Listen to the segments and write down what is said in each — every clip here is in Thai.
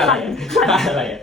อะไรอะไรอะ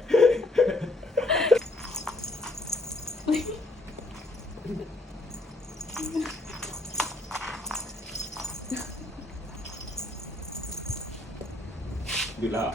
ดูแล้วเหรอ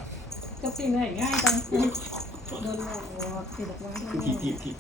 กับสิ่งไหนง่ายจังโดนหลอกติดออกมาคือทีทีที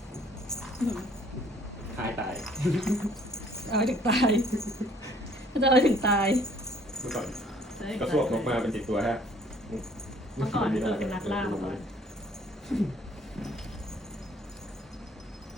ตายตายเอาให้ถึงตายจะเอาให้ถึงตายเมื่อก่อนจะให้กถึระงสวตากนกมาเป็นเจ็ดตัวฮะ เมื่อก่อนเกิดเป็นนักล่ามาก่อน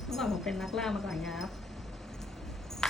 เมื่อก่อนผมเป็นนักล่ามาก่อนครับ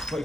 เฮ้ย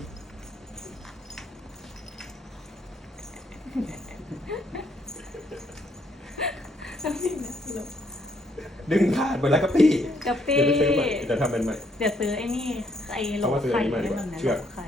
ดึงผ่านไปแล้วก็ปี้กะปี้เดี๋ยวไปซื้อใหม่จะทำเป็นใหม่ เดี๋ยวซื้อไอ้นี่ไอ้โหลเอาว่าซื้ออัไข่นนี้มาดีเนี่ยกว่ามันนะเชื่โหอลไข่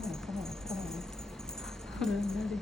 โอ้โหโอ้โหโอ้โห เออนั่นดิ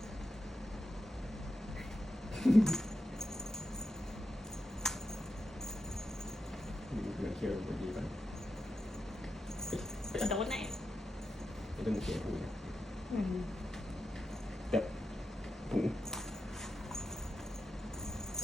เหมือนเคียวเหมือนดีป่ะโดนไหนไม่ต้องเคียวพูนะอืมแต่ถุง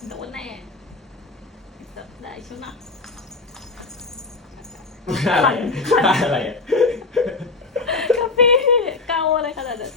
โดนแน่จับได้ชุนะอะไรอะไรอะ กาแฟเกาอะไรขนาดนั้น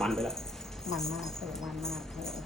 มันไปแล้ว มันมากเออมันมากเออ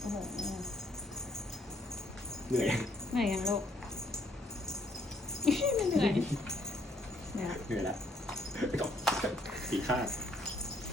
โอ้โหเหนื่อยเหนื่อยยังลูกไม่เหนื่อยเนี่ยเหนื่อยแล้วจบสีข้าง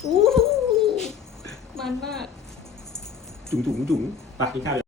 อู้หูมันมาก จุ๋งจุ๋งจุ๋งปากกินข้าว